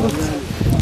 Вот.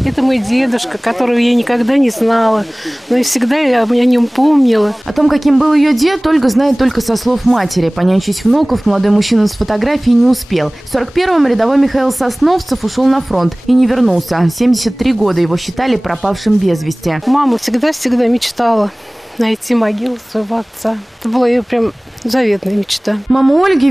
Это мой дедушка, которого я никогда не знала, но и всегда я о нем помнила. О том, каким был ее дед, Ольга знает только со слов матери. Понянчить внуков молодой мужчина с фотографией не успел. В 41-м рядовой Михаил Сосновцев ушел на фронт и не вернулся. 73 года его считали пропавшим без вести. Мама всегда-всегда мечтала найти могилу своего отца. Это была ее прям заветная мечта. Мама Ольги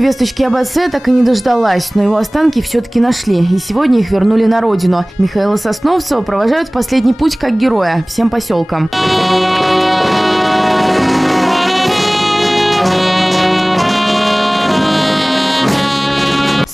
весточки об отце так и не дождалась, но его останки все-таки нашли, и сегодня их вернули на родину. Михаила Сосновцева провожают последний путь как героя всем поселкам.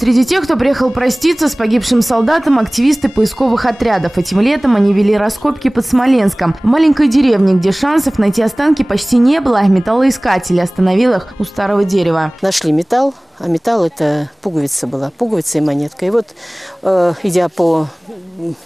Среди тех, кто приехал проститься с погибшим солдатом, активисты поисковых отрядов. Этим летом они вели раскопки под Смоленском. В маленькой деревне, где шансов найти останки почти не было, металлоискатели остановил их у старого дерева. Нашли металл, а металл это пуговица была, пуговица и монетка. И вот, э, идя по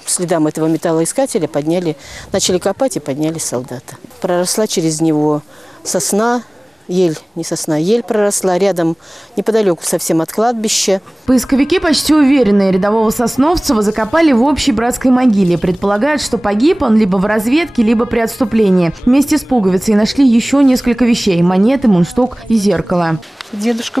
следам этого металлоискателя, подняли, начали копать и подняли солдата. Проросла через него сосна, ель, не сосна, ель проросла рядом, неподалеку совсем от кладбища. Поисковики почти уверенные, рядового Сосновцева закопали в общей братской могиле. Предполагают, что погиб он либо в разведке, либо при отступлении. Вместе с пуговицей нашли еще несколько вещей – монеты, мундштук и зеркало. Дедушка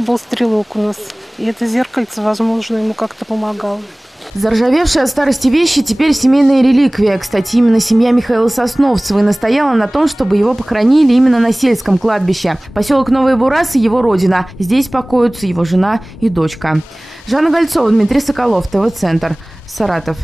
был стрелок у нас, и это зеркальце, возможно, ему как-то помогало. Заржавевшие от старости вещи теперь семейная реликвия. Кстати, именно семья Михаила Сосновцева и настояла на том, чтобы его похоронили именно на сельском кладбище. Поселок Новые Бурасы – его родина. Здесь покоятся его жена и дочка. Жанна Гольцова, Дмитрий Соколов, ТВ-центр, Саратов.